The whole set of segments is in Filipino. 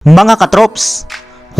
Mga katrops,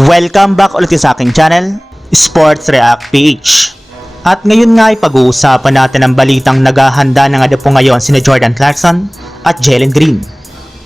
welcome back ulit sa aking channel, Sports React PH. At ngayon nga ay pag-uusapan natin ang balitang naghahanda na nga po ngayon sina Jordan Clarkson at Jalen Green.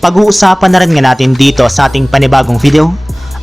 Pag-uusapan na rin nga natin dito sa ating panibagong video,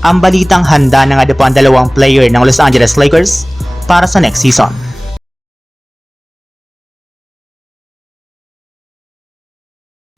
ang balitang handa na nga po ang dalawang player ng Los Angeles Lakers para sa next season.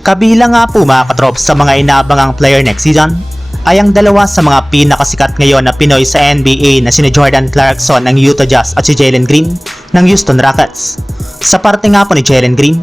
Kabila nga po mga katrops sa mga inaabangang player next season ay ang dalawa sa mga pinakasikat ngayon na Pinoy sa NBA na sina Jordan Clarkson ng Utah Jazz at si Jalen Green ng Houston Rockets. Sa parte nga po ni Jalen Green,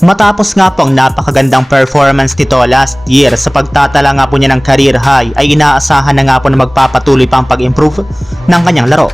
matapos nga po ang napakagandang performance nito last year sa pagtatala nga po niya ng career high ay inaasahan na nga po na magpapatuloy pa ang pag-improve ng kanyang laro.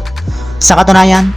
Sa katunayan,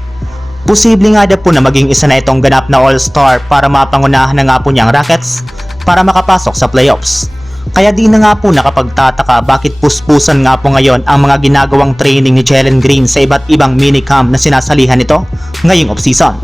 Posible nga daw po na maging isa na itong ganap na all-star para mapangunahan na nga po niya ang Rockets para makapasok sa playoffs. Kaya di na nga po nakapagtataka bakit puspusan nga po ngayon ang mga ginagawang training ni Jalen Green sa iba't ibang minicamp na sinasalihan nito ngayong offseason.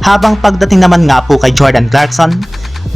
Habang pagdating naman nga po kay Jordan Clarkson,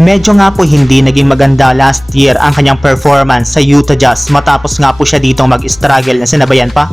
medyo nga po hindi naging maganda last year ang kanyang performance sa Utah Jazz matapos nga po siya ditong mag-struggle na sinabayan pa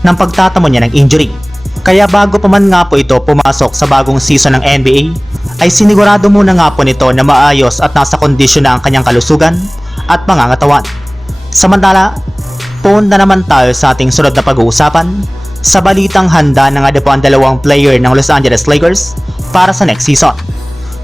ng pagtatamo niya ng injury. Kaya bago pa man nga po ito pumasok sa bagong season ng NBA, ay sinigurado muna nga po nito na maayos at nasa kondisyon na ang kanyang kalusugan at pangangatawan. Samantala, punta naman tayo sa ating sunod na pag-uusapan sa balitang handa na nga po ang dalawang player ng Los Angeles Lakers para sa next season.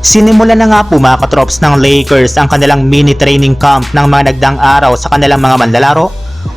Sinimula na nga po mga katrops ng Lakers ang kanilang mini training camp ng mga nagdang araw sa kanilang mga manlalaro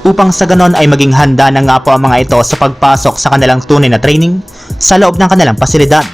upang sa ganon ay maging handa na nga po ang mga ito sa pagpasok sa kanilang tunay na training sa loob ng kanilang pasilidad.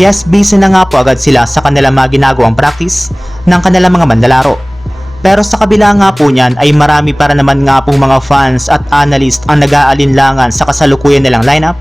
Yes, busy na nga po agad sila sa kanilang mga ginagawang practice ng kanilang mga manlalaro. Pero sa kabila nga po niyan ay marami para naman nga pong mga fans at analyst ang nag-aalinlangan sa kasalukuyan nilang lineup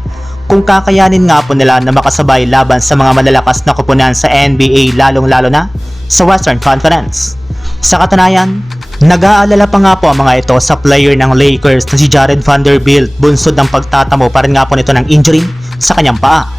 kung kakayanin nga po nila na makasabay laban sa mga malalakas na kupunan sa NBA lalong-lalo na sa Western Conference. Sa katunayan, nag-aalala pa nga po ang mga ito sa player ng Lakers na si Jared Vanderbilt bunsod ng pagtatamo pa rin nga po nito ng injury sa kanyang paa.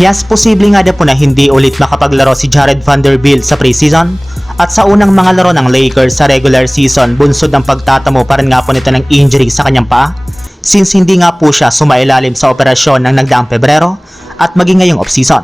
Yes, posible nga daw po na hindi ulit makapaglaro si Jared Vanderbilt sa preseason at sa unang mga laro ng Lakers sa regular season bunsod ng pagtatamo pa rin nga po nito ng injury sa kanyang paa since hindi nga po siya sumailalim sa operasyon ng nagdaang Pebrero at maging ngayong offseason.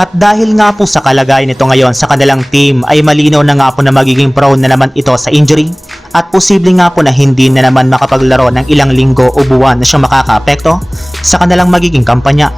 At dahil nga po sa kalagayan nito ngayon sa kanilang team ay malinaw na nga po na magiging prone na naman ito sa injury at posible nga po na hindi na naman makapaglaro ng ilang linggo o buwan na siyang makakaapekto sa kanilang magiging kampanya.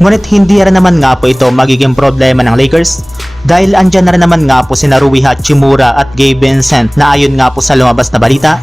Ngunit hindi rin naman nga po ito magiging problema ng Lakers dahil andyan na rin naman nga po sina Rui Hachimura at Gabe Vincent na ayon nga po sa lumabas na balita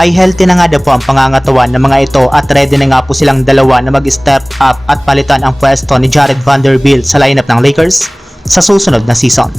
ay healthy na nga daw po ang pangangatawan ng mga ito at ready na nga po silang dalawa na mag-step up at palitan ang pwesto ni Jared Vanderbilt sa lineup ng Lakers sa susunod na season.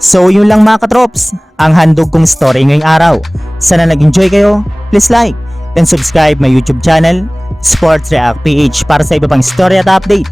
So yun lang mga katrops, ang handog kong story ngayong araw. Sana nag-enjoy kayo, please like and subscribe my YouTube channel, Sports React PH para sa iba pang story at update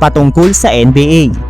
patungkol sa NBA.